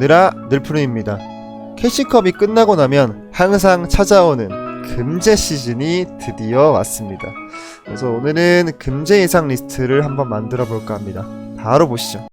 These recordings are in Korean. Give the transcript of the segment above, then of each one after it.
느라 늘프름입니다. 캐시컵이 끝나고 나면 항상 찾아오는 금제 시즌이 드디어 왔습니다. 그래서 오늘은 금제 예상 리스트를 한번 만들어 볼까 합니다. 바로 보시죠.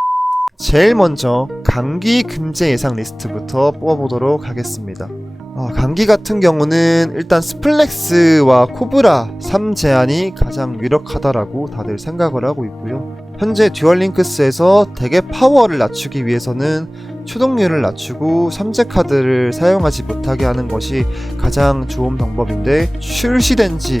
제일 먼저 감기 금제 예상 리스트부터 뽑아보도록 하겠습니다. 아, 감기 같은 경우는 일단 스플렉스와 코브라 3제안이 가장 유력하다라고 다들 생각을 하고 있고요. 현재 듀얼링크스에서 대개 파워를 낮추기 위해서는 추동률을 낮추고 3제 카드를 사용하지 못하게 하는 것이 가장 좋은 방법인데 출시된 지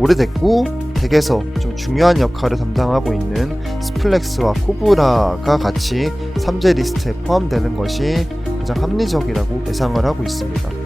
오래됐고 덱에서 좀 중요한 역할을 담당하고 있는 스플렉스와 코브라가 같이 3제 리스트에 포함되는 것이 가장 합리적이라고 예상을 하고 있습니다.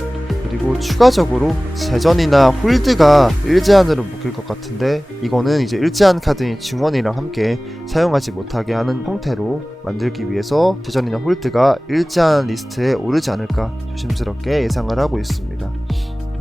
그리고 추가적으로 재전이나 홀드가 일제한으로 묶일 것 같은데 이거는 이제 일제한 카드인 증원이랑 함께 사용하지 못하게 하는 형태로 만들기 위해서 재전이나 홀드가 일제한 리스트에 오르지 않을까 조심스럽게 예상을 하고 있습니다.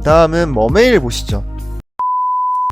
다음은 머메일 보시죠.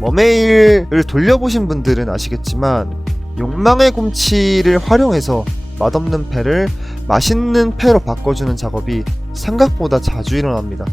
머메일을 돌려보신 분들은 아시겠지만 욕망의 곰치를 활용해서 맛없는 패를 맛있는 패로 바꿔주는 작업이 생각보다 자주 일어납니다.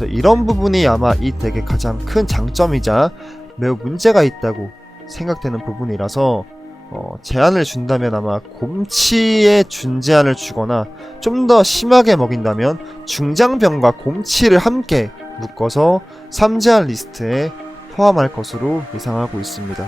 그래서 이런 부분이 아마 이 덱의 가장 큰 장점이자 매우 문제가 있다고 생각되는 부분이라서 어, 제한을 준다면 아마 곰치에 준제한을 주거나 좀 더 심하게 먹인다면 중장병과 곰치를 함께 묶어서 3제한 리스트에 포함할 것으로 예상하고 있습니다.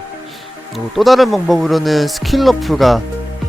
그리고 또 다른 방법으로는 스킬러프가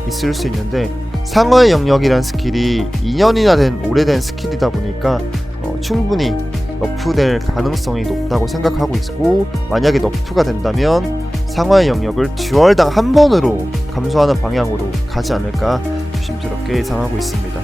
있을 수 있는데 상어의 영역이란 스킬이 2년이나 된 오래된 스킬이다 보니까 어, 충분히 너프될 가능성이 높다고 생각하고 있고 만약에 너프가 된다면 상어의 영역을 듀얼당 한 번으로 감소하는 방향으로 가지 않을까 조심스럽게 예상하고 있습니다.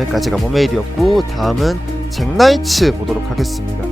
여기까지가 머메일이었고 다음은 잭나이츠 보도록 하겠습니다.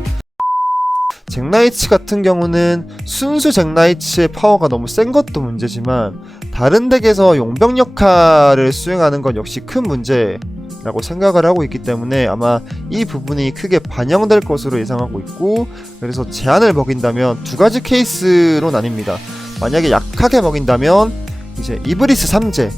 잭나이츠 같은 경우는 순수 잭나이츠의 파워가 너무 센 것도 문제지만 다른 덱에서 용병 역할을 수행하는 건 역시 큰 문제 라고 생각을 하고 있기 때문에 아마 이 부분이 크게 반영될 것으로 예상하고 있고 그래서 제한을 먹인다면 두 가지 케이스로 나뉩니다. 만약에 약하게 먹인다면 이제 이브리스 3제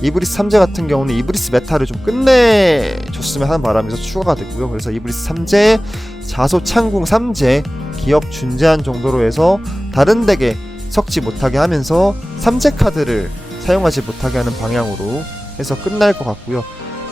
이브리스 3제 같은 경우는 이브리스 메타를 좀 끝내줬으면 하는 바람에서 추가가 됐고요. 그래서 이브리스 3제, 자소 창궁 3제, 기업 준제한 정도로 해서 다른 덱에 섞지 못하게 하면서 3제 카드를 사용하지 못하게 하는 방향으로 해서 끝날 것 같고요.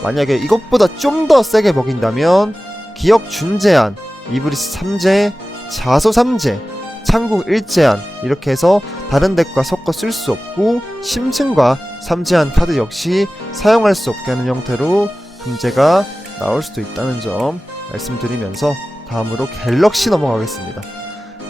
만약에 이것보다 좀 더 세게 먹인다면 기업 준제한, 이브리스 3제, 자소 3제, 창국 1제한 이렇게 해서 다른 덱과 섞어 쓸 수 없고 심층과 3제한 카드 역시 사용할 수 없게 하는 형태로 금제가 나올 수도 있다는 점 말씀드리면서 다음으로 갤럭시 넘어가겠습니다.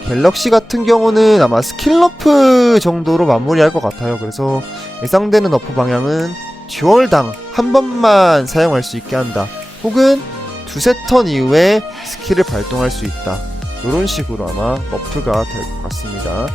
갤럭시 같은 경우는 아마 스킬러프 정도로 마무리할 것 같아요. 그래서 예상되는 어프 방향은 듀얼당 한 번만 사용할 수 있게 한다. 혹은 두세 턴 이후에 스킬을 발동할 수 있다. 이런 식으로 아마 어프가 될 것 같습니다.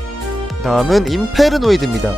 다음은 임페르노이드입니다.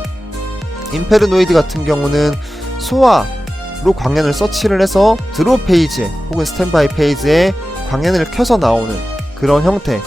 임페르노이드 같은 경우는 소화로 광연을 서치를 해서 드로 페이지 혹은 스탠바이 페이지에 광연을 켜서 나오는 그런 형태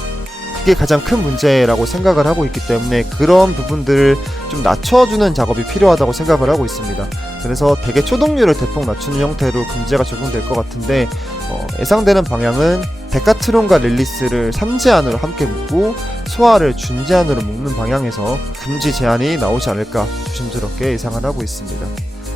그게 가장 큰 문제라고 생각을 하고 있기 때문에 그런 부분들을 좀 낮춰주는 작업이 필요하다고 생각을 하고 있습니다. 그래서 대개 초동률을 대폭 낮추는 형태로 금제가 적용될 것 같은데 어, 예상되는 방향은 데카트론과 릴리스를 3제한으로 함께 묶고 소화를 준제한으로 묶는 방향에서 금지 제한이 나오지 않을까 조심스럽게 예상을 하고 있습니다.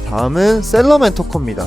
다음은 셀러맨 토커입니다.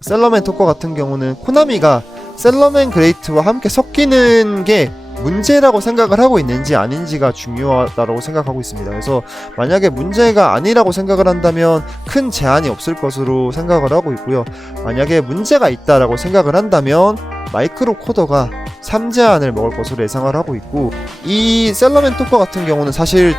셀러맨 토커 같은 경우는 코나미가 셀러맨 그레이트와 함께 섞이는 게 문제라고 생각을 하고 있는지 아닌지가 중요하다고 생각하고 있습니다. 그래서 만약에 문제가 아니라고 생각을 한다면 큰 제한이 없을 것으로 생각을 하고 있고요. 만약에 문제가 있다라고 생각을 한다면 마이크로 코더가 3제한을 먹을 것으로 예상을 하고 있고 이 셀러맨 토커 같은 경우는 사실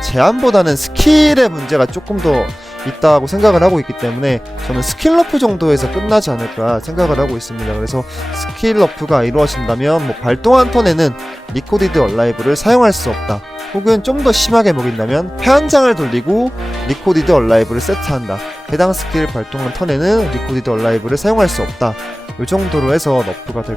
제한보다는 스킬의 문제가 조금 더 있다고 생각을 하고 있기 때문에 저는 스킬러프 정도에서 끝나지 않을까 생각을 하고 있습니다. 그래서 스킬러프가 이루어진다면 뭐 발동한 턴에는 리코디드 얼라이브를 사용할 수 없다. 혹은 좀 더 심하게 먹인다면 패한 장을 돌리고 리코디드 얼라이브를 세트한다. 해당 스킬 발동한 턴에는 리코디드 얼라이브를 사용할 수 없다. 이 정도로 해서 너프가 될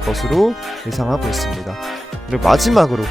것으로 예상하고 있습니다. 그리고 마지막으로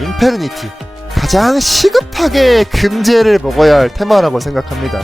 인페르니티 가장 시급하게 금제를 먹어야 할 테마라고 생각합니다.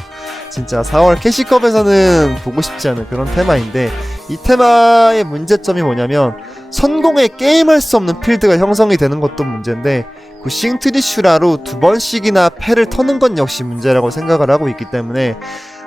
진짜 4월 캐시컵에서는 보고 싶지 않은 그런 테마인데 이 테마의 문제점이 뭐냐면 선공에 게임할 수 없는 필드가 형성이 되는 것도 문제인데 구싱 트리슈라로 두 번씩이나 패를 터는 건 역시 문제라고 생각을 하고 있기 때문에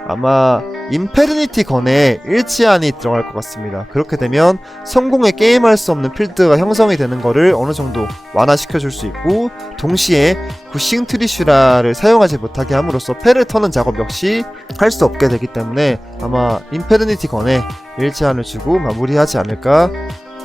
아마 인페르니티 건에 일치안이 들어갈 것 같습니다. 그렇게 되면 성공에 게임할 수 없는 필드가 형성이 되는 거를 어느 정도 완화시켜 줄 수 있고 동시에 구싱 트리슈라를 사용하지 못하게 함으로써 패를 터는 작업 역시 할 수 없게 되기 때문에 아마 인페르니티 건에 일치안을 주고 마무리하지 않을까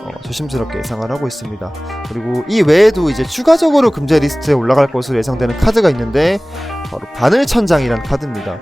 어, 조심스럽게 예상을 하고 있습니다. 그리고 이 외에도 이제 추가적으로 금제 리스트에 올라갈 것으로 예상되는 카드가 있는데 바로 바늘천장이라는 카드입니다.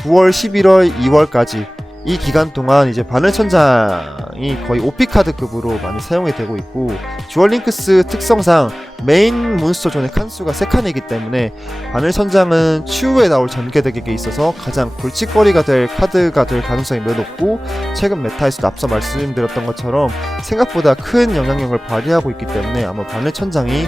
어, 9월, 11월, 2월까지 이 기간 동안 이제 바늘천장이 거의 OP 카드급으로 많이 사용이 되고 있고 주얼링크스 특성상 메인 몬스터 존의 칸수가 3칸이기 때문에 바늘천장은 추후에 나올 전개덱에게 있어서 가장 골칫거리가 될 카드가 될 가능성이 매우 높고 최근 메타에서도 앞서 말씀드렸던 것처럼 생각보다 큰 영향력을 발휘하고 있기 때문에 아마 바늘천장이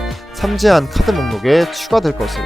삼재한 카드 목록에 추가될 것으로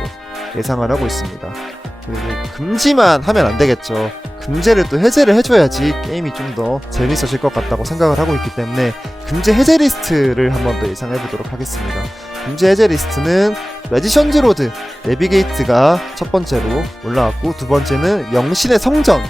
예상을 하고 있습니다. 그리고 금지만 하면 안 되겠죠. 금제를 또 해제를 해줘야지 게임이 좀 더 재밌어질 것 같다고 생각을 하고 있기 때문에 금제 해제 리스트를 한번 더 예상해 보도록 하겠습니다. 금제 해제 리스트는 레지션즈 로드 내비게이트가 첫 번째로 올라왔고 두 번째는 영신의 성전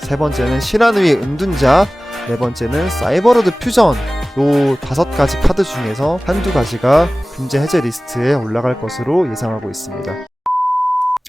세 번째는 시라누의 은둔자 네 번째는 사이버로드 퓨전 요 다섯 가지 카드 중에서 한두 가지가 금제 해제 리스트에 올라갈 것으로 예상하고 있습니다.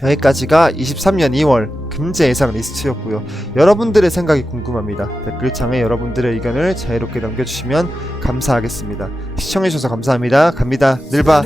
여기까지가 23년 2월 금제 예상 리스트였고요. 여러분들의 생각이 궁금합니다. 댓글창에 여러분들의 의견을 자유롭게 남겨주시면 감사하겠습니다. 시청해주셔서 감사합니다. 갑니다. 늘봐.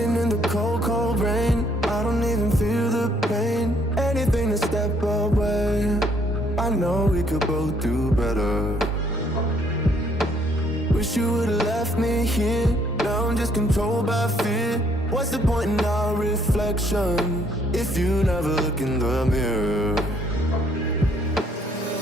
What's the point in our reflection if you never look in the mirror?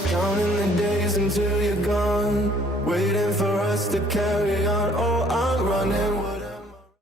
Counting the days until you're gone. Waiting for us to carry on. Oh, I'm running